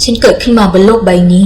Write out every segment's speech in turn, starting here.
ฉันเกิดขึ้นมาบนโลกใบนี้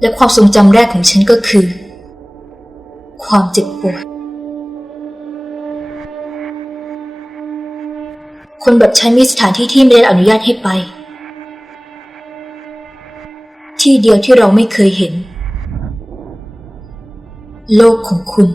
และความทรงจำแรกของฉันก็คือ ความเจ็บปวด คนแบบฉันมีสถานที่ที่ไม่ได้อนุญาตให้ไป ที่เดียวที่เราไม่เคยเห็น โลกของคุณ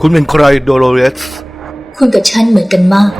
คุณเป็นใครโดโลเรส คุณกับฉันเหมือนกันมาก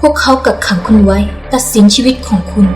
พวกเขากักขังคุณไว้ ตัดสินชีวิตของคุณ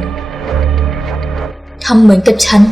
ทำเหมือนกับฉัน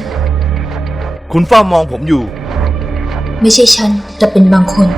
คุณเฝ้ามองผมอยู่ ไม่ใช่ฉัน แต่เป็นบางคน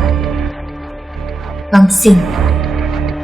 บางสิ่ง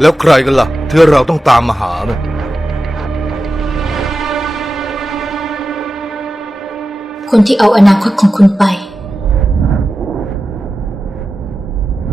แล้วใครกันล่ะที่เราต้องตามมาหานะคนที่เอาอนาคตของคุณไป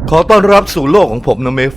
ขอต้อนรับสู่โลกของผมนะเมฟ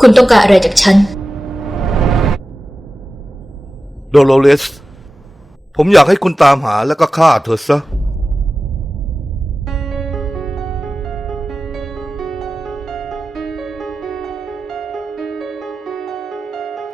คุณต้องการอะไรจากฉัน โดโลเรส ผมอยากให้คุณตามหาแล้วก็ฆ่าเธอซะ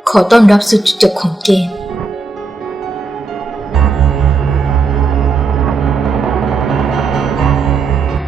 ขอต้อนรับสู่จุดจบของเกม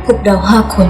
พวกเราห้าคน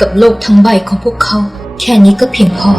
กับโลกทั้งใบของพวกเขา แค่นี้ก็เพียงพอ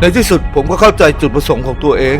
ในที่สุดผมก็เข้าใจจุดประสงค์ของตัวเอง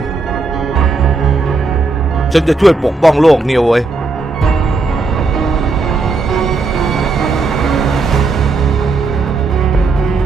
ฉันจะช่วยปกป้องโลกนี้เอาไว้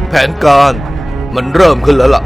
แผนการมันเริ่มขึ้นแล้วล่ะ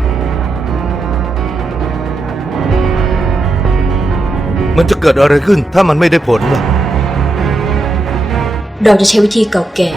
มันจะเกิดอะไรขึ้นถ้ามันไม่ได้ผลล่ะ เราจะใช้วิธีเก่าแก่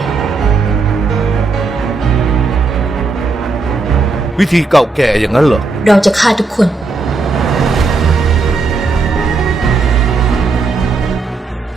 วิธีเก่าแก่อย่างนั้นเหรอ เราจะฆ่าทุกคน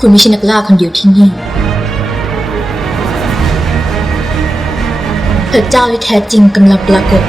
คุณไม่ใช่นักล่าคนเดียวที่นี่พระเจ้าที่แท้จริงกำลังปรากฏ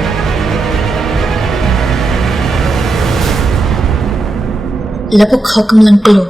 และพวกเขากำลังโกรธ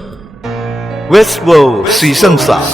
Westworld ซีซั่นสาม